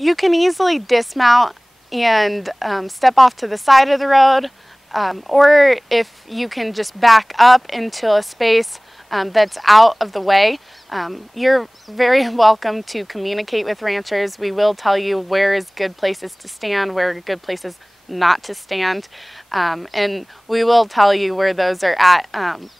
You can easily dismount and um, step off to the side of the road, um, or if you can just back up into a space um, that's out of the way, um, you're very welcome to communicate with ranchers. We will tell you where is good places to stand, where are good places not to stand, um, and we will tell you where those are at um,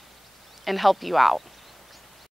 and help you out.